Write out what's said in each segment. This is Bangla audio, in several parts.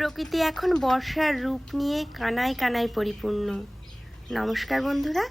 প্রকৃতি এখন বর্ষার রূপ নিয়ে কানায় কানায় পরিপূর্ণ। নমস্কার বন্ধুরা,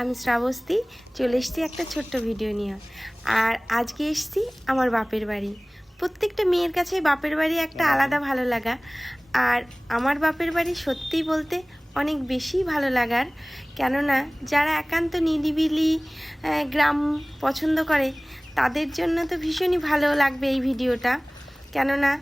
আমি শ্রাবস্তি চলে এসেছি একটা ছোট্ট ভিডিও নিয়ে। আর আজকে এসেছি আমার বাপের বাড়ি। প্রত্যেকটা মেয়ের কাছে বাপের বাড়ি একটা আলাদা ভালো লাগা। আর আমার বাপের বাড়ি সত্যিই বলতে অনেক বেশি ভালো লাগার। কেননা, যারা একান্ত নিরিবিলি গ্রাম পছন্দ করে, তাদের জন্য তো ভীষণই ভালো লাগবে এই ভিডিওটা। কেননা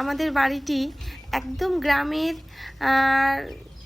আমাদের বাড়িটি একদম গ্রামের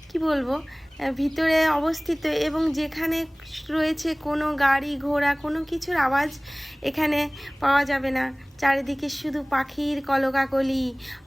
কি বলব ভিতরে অবস্থিত এবং যেখানে রয়েছে কোনো গাড়ি ঘোড়া কোনো কিছুর আওয়াজ এখানে পাওয়া যাবে না। চারিদিকে শুধু পাখির কলকাকলি,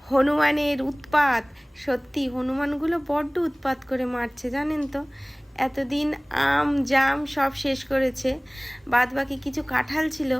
হনুমানের উৎপাত। সত্যি, হনুমানগুলো বড্ড উৎপাত করে মারছে, জানেন তো? এতদিন আম, জাম সব শেষ করেছে। বাদ বাকি কিছু কাঁঠাল ছিল।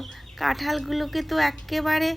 কাঁঠালগুলোকে তো একেবারে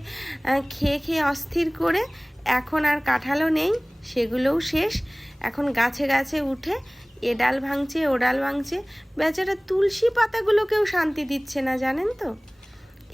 খেয়ে খেয়ে অস্থির করে এখন আর কাঁঠালও নেই, সেগুলোও শেষ। এখন গাছে গাছে উঠে এ ডাল ভাঙছে, ও ডাল ভাঙছে। বেচারা তুলসী পাতাগুলোকেও শান্তি দিচ্ছে না, জানেন তো?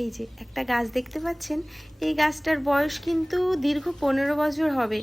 এই যে একটা গাছ দেখতে পাচ্ছেন? এই গাছটার বয়স কিন্তু দীর্ঘ পনেরো বছর হবে।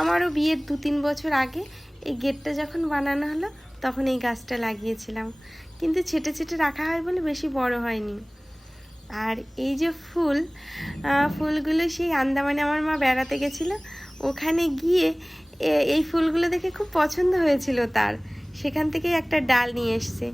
আমারও বিয়ের দু তিন বছর আগে এই গেটটা যখন বানানো হলো তখন এই গাছটা লাগিয়েছিলাম। কিন্তু ছেটে ছেটে রাখা হয় বলে বেশি বড় হয়নি। আর এই যে ফুল ফুলগুলো সেই আন্দামানে আমার মা বেড়াতে গেছিল। ওখানে গিয়ে এই ফুলগুলো দেখে খুব পছন্দ হয়েছিল তার। সেখান থেকে একটা ডাল নিয়ে এসছে।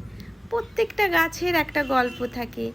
প্রত্যেকটা গাছের একটা গল্প থাকে।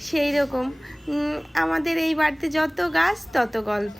সেই রকম আমাদের এই বাড়িতে যত গাছ তত গল্প।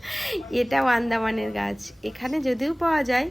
এটাও আন্দামানের গাছ। এখানে যদিও পাওয়া যায়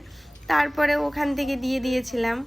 তারপরে ওখান থেকে দিয়ে দিয়েছিলাম।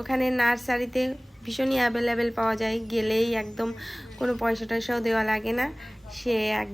ওখানে নার্সারিতে ভীষণই অ্যাভেলেবেল পাওয়া যায়, গেলেই একদম কোনো পয়সা টয়সাও দেওয়া লাগে না, সে এক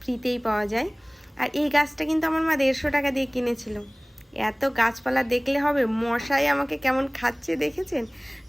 ফ্রিতেই পাওয়া যায়। আর এই গাছটা কিন্তু আমার মা দেড়শো টাকা দিয়ে কিনেছিল। এত গাছপালা দেখলে হবে, মশাই আমাকে কেমন খাচ্ছে দেখেছেন?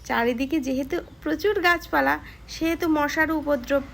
চারিদিকে যেহেতু প্রচুর গাছপালা, সেহেতু মশারও উপদ্রব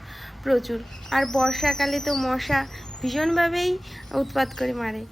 প্রচুর। আর বর্ষাকালে তো মশা ভীষণভাবেই উৎপাত করে মারে।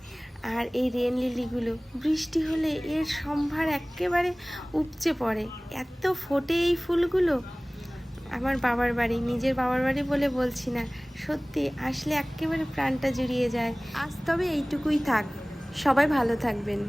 আর এই রেন লিলিগুলো, বৃষ্টি হলে এর সম্ভার একেবারে উপচে পড়ে। এত ফোটে এই ফুলগুলো? আমার বাবার বাড়ি, নিজের বাবার বাড়ি বলে বলছি না। সত্যি, আসলে একেবারে প্রাণটা জুড়িয়ে যায়। আজ তবে এইটুকুই থাক। সবাই ভালো থাকবেন।